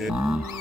Sida,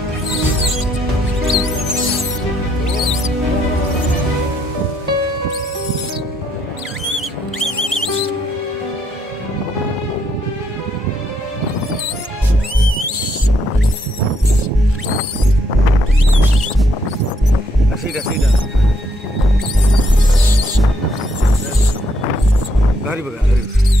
भारी बघा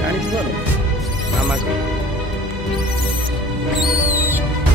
घरी Nama Thank you.